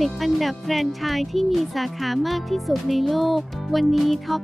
10 อันดับแฟรนไชส์ที่มีสาขามากที่สุดในโลก วันนี้ท็อป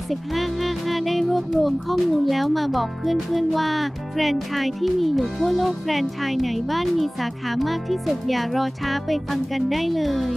1555 ได้รวบรวมข้อมูลแล้วมาบอกเพื่อนๆว่า แฟรนไชส์ที่มีอยู่ทั่วโลกแฟรนไชส์ไหนบ้านมีสาขามากที่สุดอย่ารอช้าไปฟังกันได้เลย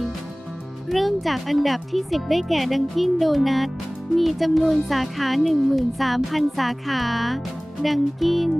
เริ่มจากอันดับที่ 10 ได้แก่ดังกินโดนัทมีจำนวนสาขา 13,000 สาขา ดังกิน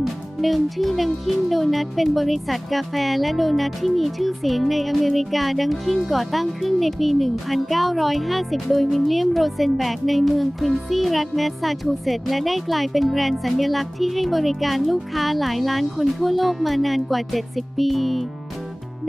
เดิมชื่อดังคินโดนัทเป็นบริษัทกาแฟและโดนัทที่มีชื่อเสียงในอเมริกาดังคินก่อตั้งขึ้นในปี 1950 โดยวิลเลียมโรเซนแบกในเมืองควินซี่รัฐแมสซาชูเซตส์และได้กลายเป็นแบรนด์สัญลักษณ์ที่ให้บริการลูกค้าหลายล้านคนทั่วโลกมานานกว่า 70 ปี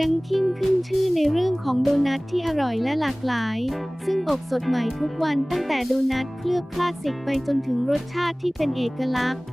ดังคินขึ้นชื่อในเรื่องของโดนัทที่อร่อยและหลากหลาย ซึ่งอบสดใหม่ทุกวันตั้งแต่โดนัทเคลือบคลาสสิกไปจนถึงรสชาติที่เป็นเอกลักษณ์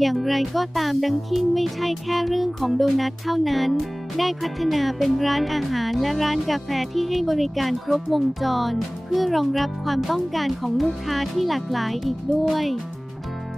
อย่างไรก็ตามดังคินไม่ใช่แค่เรื่องของโดนัทเท่านั้น ได้พัฒนาเป็นร้านอาหารและร้านกาแฟที่ให้บริการครบวงจร เพื่อรองรับความต้องการของลูกค้าที่หลากหลายอีกด้วย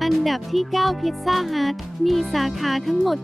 อันดับที่ 9 พิซซ่าฮัทมีสาขาทั้งหมด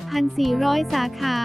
18,400 สาขา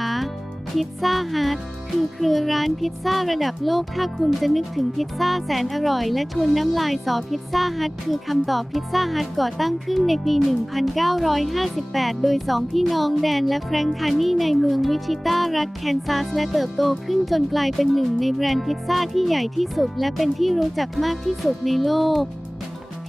พิซซ่าฮัท คือเครือร้านพิซซ่าระดับโลกถ้าคุณจะนึกถึงพิซซ่าแสนอร่อยและชวนน้ำลายสอพิซซ่าฮัทคือคำตอบพิซซ่าฮัทก่อตั้งขึ้นในปี 1958 โดยสองพี่น้องแดนและแฟรงค์คานี่ในเมืองวิชิตารัฐแคนซัส และเติบโตขึ้นจนกลายเป็นหนึ่งในแบรนด์พิซซ่าที่ใหญ่ที่สุด และเป็นที่รู้จักมากที่สุดในโลก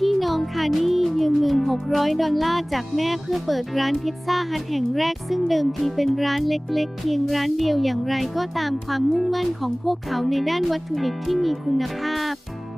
พี่น้องคานี่ยืมเงิน 600 ดอลลาร์จากแม่เพื่อเปิดร้านพิซซ่าฮัทแห่งแรกซึ่งเดิมทีเป็นร้านเล็กๆ เพียงร้านเดียวอย่างไรก็ตามความมุ่งมั่นของพวกเขาในด้านวัตถุดิบที่มีคุณภาพ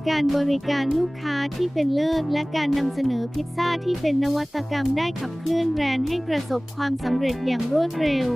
การบริการลูกค้าที่เป็นเลิศ และการนำเสนอพิซซ่าที่เป็นนวัตกรรมได้ขับเคลื่อนแบรนด์ให้ประสบความสำเร็จอย่างรวดเร็ว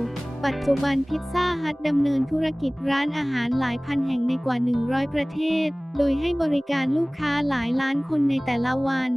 ปัจจุบันพิซซ่าฮัทดำเนินธุรกิจร้านอาหารหลายพันแห่งในกว่า 100 ประเทศ โดยให้บริการลูกค้าหลายล้านคนในแต่ละวัน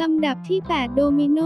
ลำดับที่ 8 โดมิโน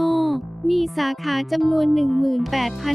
มีสาขาจำนวน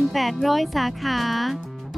18,800 สาขา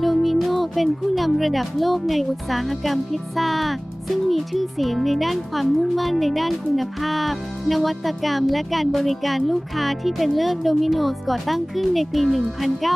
โดมิโนเป็นผู้นำระดับโลกในอุตสาหกรรมพิซซ่า ซึ่งมีชื่อเสียงในด้านความมุ่งมั่นในด้านคุณภาพ นวัตกรรมและการบริการลูกค้าที่เป็นเลิศโดมิโนสก่อตั้งขึ้นในปี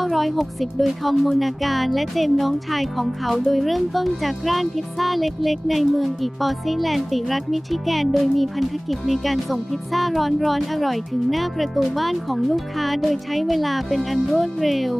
1960 โดยทอมโมนาการและเจมส์น้องชายของเขาโดยเริ่มต้นจากร้านพิซซ่าเล็กๆ ในเมืองอีปอซิแลนติรัฐมิชิแกน โดยมีพันธกิจในการส่งพิซซ่าร้อนๆอร่อยถึงหน้าประตูบ้านของลูกค้าโดยใช้เวลาเป็นอันรวดเร็ว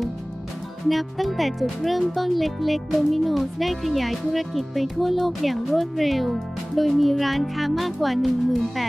นับตั้งแต่จุดเริ่มต้นเล็กๆ โดมิโนสได้ขยายธุรกิจไปทั่วโลกอย่างรวดเร็ว โดยมีร้านค้ามากกว่า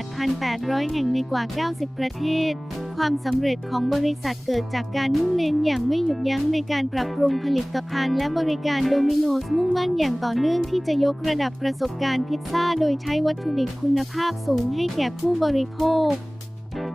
18,800 แห่งในกว่า 90 ประเทศ ความสำเร็จของบริษัทเกิดจากการมุ่งเน้นอย่างไม่หยุดยั้งในการปรับปรุงผลิตภัณฑ์และบริการโดมิโนสมุ่งมั่นอย่างต่อเนื่องที่จะยกระดับประสบการณ์พิซซ่าโดยใช้วัตถุดิบคุณภาพสูงให้แก่ผู้บริโภค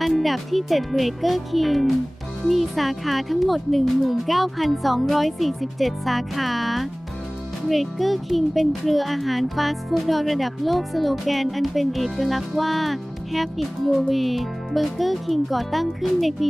อันดับที่7เบรเกอร์คิง มีสาขาทั้งหมด 19,247 สาขาเบรเกอร์คิงเป็นเครืออาหารฟาสต์ฟู้ดระดับโลกสโลแกนอันเป็นเอกลักษณ์ว่า Have it your way เบอร์เกอร์คิงก่อตั้งขึ้นในปี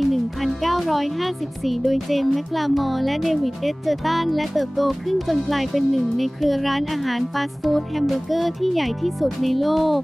1954 โดยเจมส์แมคลามอร์และเดวิด เอสเจอร์ตัน และเติบโตขึ้นจนกลายเป็นหนึ่งในเครือร้านอาหารฟาสต์ฟู้ดแฮมเบอร์เกอร์ที่ใหญ่ที่สุดในโลก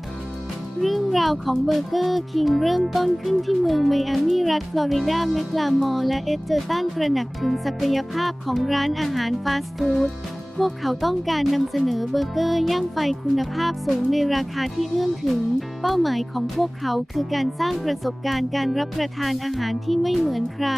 เรื่องราวของเบอร์เกอร์คิงเริ่มต้นขึ้นที่เมืองไมอามีรัฐฟลอริดาแมคลามอร์และเอเจอร์ตันตระหนักถึงศักยภาพของร้านอาหารฟาสต์ฟู้ดพวกเขาต้องการนำเสนอเบอร์เกอร์ย่างไฟคุณภาพสูงในราคาที่เอื้อมถึง เป้าหมายของพวกเขาคือการสร้างประสบการณ์การรับประทานอาหารที่ไม่เหมือนใคร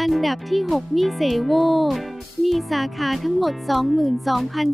อันดับที่ 6มีเซโว มีสาขาทั้งหมด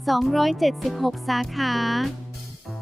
22,276 สาขา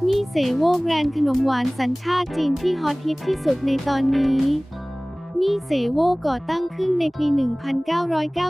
มี่เซโวแบรนด์ขนมหวานสัญชาติจีนที่ฮอตฮิตที่สุดในตอนนี้มี่เสโวก่อตั้งขึ้นในปี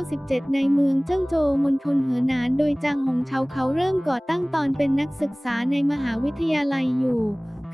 1997 ในเมืองเจิ้งโจวมณฑลเหอหนาน โดยจางหงเฉาเขาเริ่มก่อตั้งตอนเป็นนักศึกษาในมหาวิทยาลัยอยู่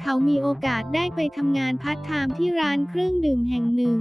เขามีโอกาสได้ไปทำงานพาร์ทไทม์ที่ร้านเครื่องดื่มแห่งหนึ่ง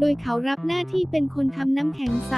โดยเขารับหน้าที่เป็นคนทำน้ำแข็งใส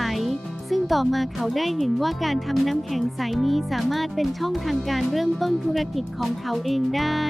ซึ่งต่อมาเขาได้เห็นว่าการทำน้ำแข็งใสนี้สามารถเป็นช่องทางการเริ่มต้นธุรกิจของเขาเองได้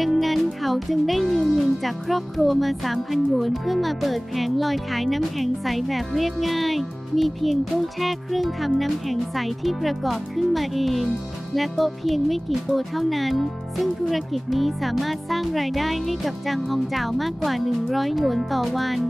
ดังนั้นเขาจึงได้ยืมเงินจากครอบครัวมา 3,000 หยวนเพื่อมาเปิดแผงลอยขายน้ำแข็งใสแบบเรียบง่าย มีเพียงตู้แช่เครื่องทำน้ำแข็งใสที่ประกอบขึ้นมาเอง และโต๊ะเพียงไม่กี่ตัวเท่านั้น ซึ่งธุรกิจนี้สามารถสร้างรายได้ให้กับจางฮองเจ่ามากกว่า 100 หยวนต่อวัน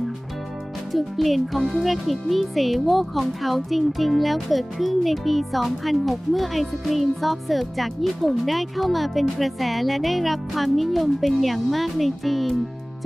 จุดเปลี่ยนของธุรกิจนี่เซโวของเขาจริงๆ แล้วเกิดขึ้นในปี 2006 เมื่อไอศกรีมซอฟเสิร์ฟจากญี่ปุ่นได้เข้ามาเป็นกระแสและได้รับความนิยมเป็นอย่างมากในจีน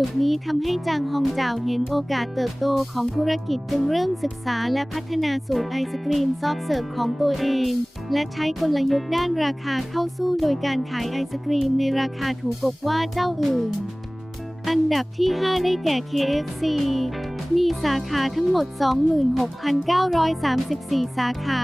จุดนี้ทำให้จางฮองจ่าวเห็นโอกาสเติบโตของธุรกิจจึงเริ่มศึกษาและพัฒนาสูตรไอศกรีมซอฟเสิร์ฟของตัวเอง และใช้กลยุทธ์ด้านราคาเข้าสู้โดยการขายไอศกรีมในราคาถูกกว่าเจ้าอื่น อันดับที่ 5 ได้แก่ KFC มีสาขาทั้งหมด 26,934 สาขา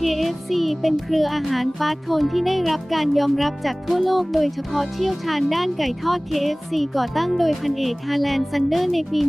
KFC เป็นเครืออาหารฟาสต์โทนที่ได้รับการยอมรับจากทั่วโลกโดยเฉพาะเชี่ยวชาญด้านไก่ทอด KFC ก่อตั้งโดยพันเอกฮาแลนซันเดอร์ในปี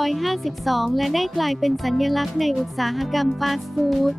1952 และได้กลายเป็นสัญลักษณ์ในอุตสาหกรรมฟาสต์ฟู้ด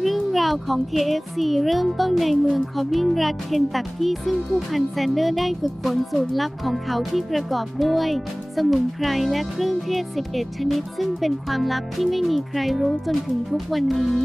เรื่องราวของ KFC เริ่มต้นในเมืองคอบินรัฐเคนตักกี้ซึ่งผู้พันแซนเดอร์ได้ฝึกฝนสูตรลับของเขาที่ประกอบด้วย สมุนไพรและเครื่องเทศ 11 ชนิด ซึ่งเป็นความลับที่ไม่มีใครรู้จนถึงทุกวันนี้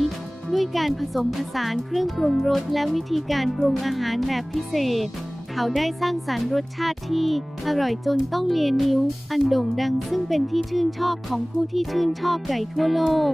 ด้วยการผสมผสานเครื่องปรุงรสและวิธีการปรุงอาหารแบบพิเศษ เขาได้สร้างสรรค์รสชาติที่ อร่อยจนต้องเลียนิ้ว อันโด่งดังซึ่งเป็นที่ชื่นชอบของผู้ที่ชื่นชอบไก่ทั่วโลก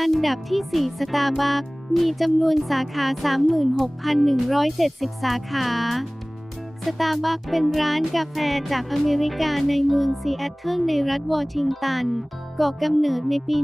อันดับที่ 4 สตาร์บัคมีจำนวนสาขา 36,170 สาขาสตาร์บัคเป็นร้านกาแฟจากอเมริกาในเมืองซีแอตเทิลในรัฐวอชิงตัน ก่อกำเนิดในปี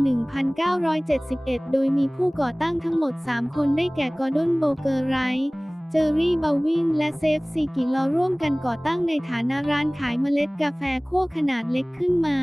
1971 โดยมีผู้ก่อตั้งทั้งหมด 3 คนได้แก่กอร์ดอนโบเกอร์ไรท์เจอรี่บาวินและเซฟซีกิลอร่วมกันก่อตั้งในฐานะร้านขายเมล็ดกาแฟคั่วขนาดเล็กขึ้นมา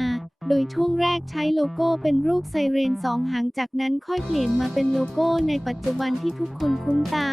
โดยช่วงแรกใช้โลโก้เป็นรูปไซเรนสองหางจากนั้นค่อยเปลี่ยนมาเป็นโลโก้ในปัจจุบันที่ทุกคนคุ้นตา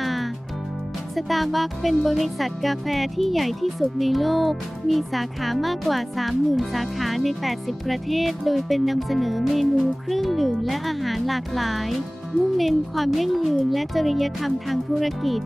สตาร์บัคเป็นบริษัทกาแฟที่ใหญ่ที่สุดในโลก มีสาขามากกว่า 30,000 สาขาใน 80 ประเทศ โดยเป็นนำเสนอเมนูเครื่องดื่มและอาหารหลากหลาย มุ่งเน้นความยั่งยืนและจริยธรรมทางธุรกิจ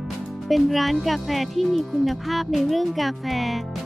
เป็นร้านกาแฟที่มีคุณภาพในเรื่องกาแฟ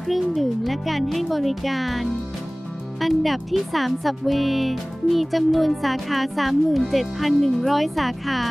เครื่องดื่มและการให้บริการอันดับที่ 3 สับเว มีจำนวนสาขา 37,100 สาขา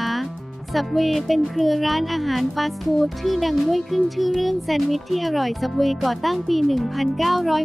สับเวย์เป็นเครือร้านอาหารฟาสต์ฟู้ดชื่อดังด้วยขึ้นชื่อเรื่องแซนด์วิชที่อร่อยสับเวย์ก่อตั้งปี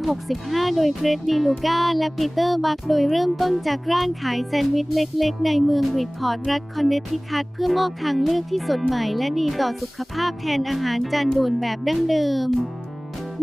1965 โดยเฟร็ดดีลูก้าและปีเตอร์บัคโดยเริ่มต้นจากร้านขายแซนด์วิชเล็กๆ ในเมืองวิดพอร์ตรัฐคอนเนตทิคัตเพื่อมอบทางเลือกที่สดใหม่และดีต่อสุขภาพแทนอาหารจานด่วนแบบดั้งเดิม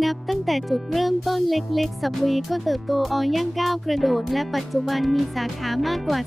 นับตั้งแต่จุดเริ่มต้นเล็กๆ สับเวย์ก็เติบโตอย่างก้าวกระโดด และปัจจุบันมีสาขามากกว่า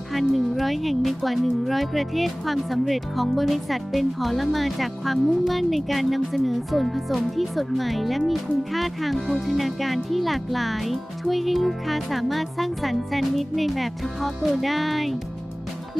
37,100 แห่งในกว่า 100 ประเทศ ความสำเร็จของบริษัทเป็นผลมาจากความมุ่งมั่นในการนำเสนอส่วนผสมที่สดใหม่ และมีคุณค่าทางโภชนาการที่หลากหลาย ช่วยให้ลูกค้าสามารถสร้างสรรค์แซนด์วิชในแบบเฉพาะตัวได้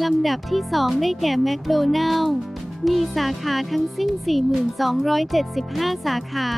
ลำดับที่ 2 ได้แก่แมคโดนัลล์ มีสาขาทั้งสิ้น 4,275 สาขา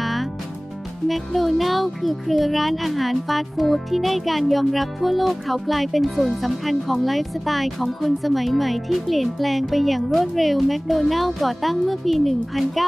แมคโดนัลล์คือเครือร้านอาหารฟาสต์ฟู้ดที่ได้การยอมรับทั่วโลกเขากลายเป็นส่วนสำคัญของไลฟ์สไตล์ของคนสมัยใหม่ที่เปลี่ยนแปลงไปอย่างรวดเร็วแมคโดนัลล์ก่อตั้งเมื่อปี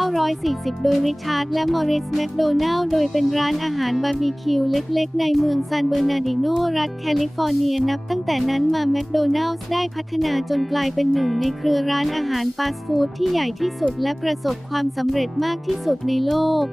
1940 โดยริชาร์ดและมอริสแมคโดนัลล์โดยเป็นร้านอาหารบาร์บีคิวเล็กๆ ในเมืองซานเบอร์นาร์ดิโนรัฐแคลิฟอร์เนียนับตั้งแต่นั้นมาแมคโดนัลล์ได้พัฒนาจนกลายเป็นหนึ่งในเครือร้านอาหารฟาสต์ฟู้ดที่ใหญ่ที่สุดและประสบความสำเร็จมากที่สุดในโลก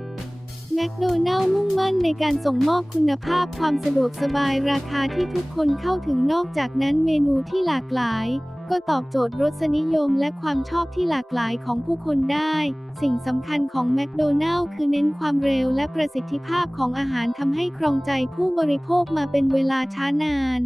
แมคโดนัลล์มุ่งมั่นในการส่งมอบคุณภาพความสะดวกสบายราคาที่ทุกคนเข้าถึงนอกจากนั้นเมนูที่หลากหลาย ก็ตอบโจทย์รสนิยมและความชอบที่หลากหลายของผู้คนได้ สิ่งสำคัญของแมคโดนัลล์คือเน้นความเร็วและประสิทธิภาพของอาหารทำให้ครองใจผู้บริโภคมาเป็นเวลาช้านาน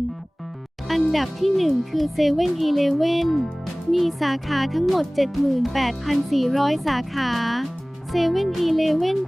อันดับที่ 1 คือ7 e เ e ่ e อมีสาขาทั้งหมด 78,400 สาขา เซเว่นอี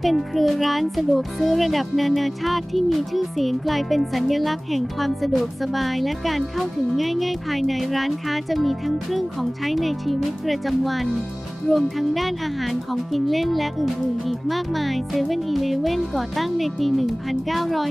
เป็นเครือร้านสะดวกซื้อระดับนานาชาติที่มีชื่อเสียงกลายเป็นสัญลักษณ์แห่งความสะดวกสบายและการเข้าถึงง่าย ๆ ภายในร้านค้าจะมีทั้งเครื่องของใช้ในชีวิตประจำวัน รวมทั้งด้านอาหารของกินเล่นและอื่นๆ อีกมากมาย7 e เ e ่ e อก่อตั้งในปี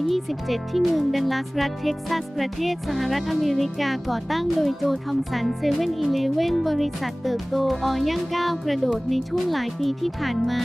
1927 ที่เมืองดัลลัสรัฐเท็กซัส ประเทศสหรัฐอเมริกาก่อตั้งโดยโจทอมสัน7 e เ e ่ e บริษัทเติบโตอย่างก้าวกระโดดในช่วงหลายปีที่ผ่านมา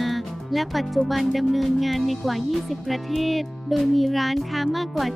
และปัจจุบันดำเนินงานในกว่า 20 ประเทศ โดยมีร้านค้ามากกว่า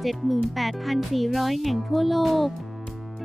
78,400 แห่งทั่วโลก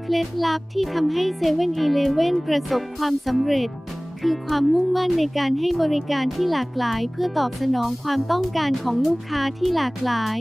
เคล็ดลับที่ทำให้7 e เ e ่ e ประสบความสำเร็จ คือความมุ่งมั่นในการให้บริการที่หลากหลาย เพื่อตอบสนองความต้องการของลูกค้าที่หลากหลาย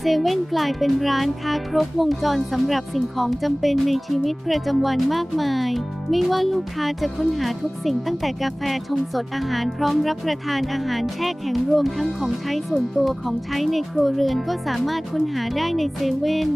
เซเว่นกลายเป็นร้านค้าครบวงจรสำหรับสิ่งของจำเป็นในชีวิตประจำวันมากมาย ไม่ว่าลูกค้าจะค้นหาทุกสิ่งตั้งแต่กาแฟชงสดอาหารพร้อมรับประทานอาหารแช่แข็งรวมทั้งของใช้ส่วนตัวของใช้ในครัวเรือนก็สามารถค้นหาได้ในเซเว่น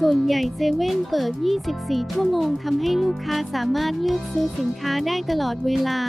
ส่วนใหญ่เซเว่นเปิด 24 ชั่วโมงทำให้ลูกค้าสามารถเลือกซื้อสินค้าได้ตลอดเวลา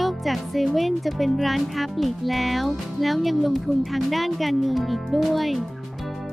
นอกจากเซเว่นจะเป็นร้านค้าปลีกแล้ว แล้วยังลงทุนทางด้านการเงินอีกด้วย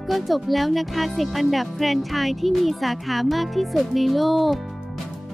ก็จบแล้วนะคะ 10 อันดับแฟรนไชส์ที่มีสาขามากที่สุดในโลก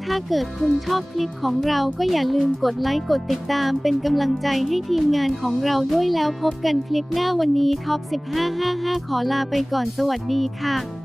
ถ้าเกิดคุณชอบคลิปของเราก็อย่าลืมกดไลค์กดติดตามเป็นกำลังใจให้ทีมงานของเราด้วยแล้วพบกันคลิปหน้าวันนี้ท็อป 1555 ขอลาไปก่อนสวัสดีค่ะ